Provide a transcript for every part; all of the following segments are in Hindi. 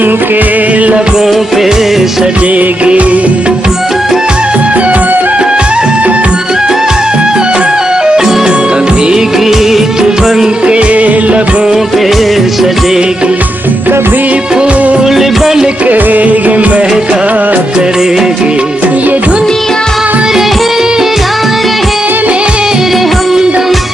के लबों पे सजेगी।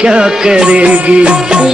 क्या करेगी?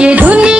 ये दुनिया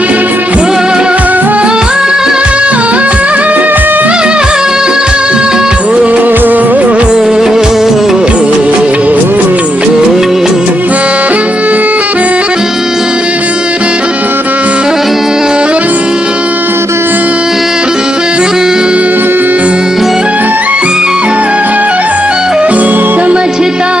цветах.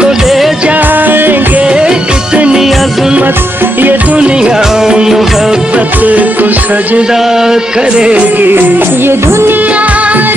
को ले जाएँगे इतनी अजमत। ये दुनिया मोहब्बत को सजदा करेगी। ये दुनिया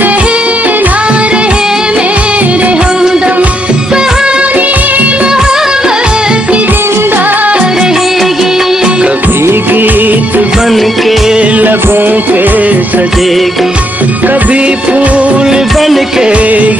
रहे ना रहे मेरे हमदम। कहानी ज़िंदा रहेगी। कभी गीत बन के लबों पे सजेगी। कभी फूल बन के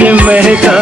ये महका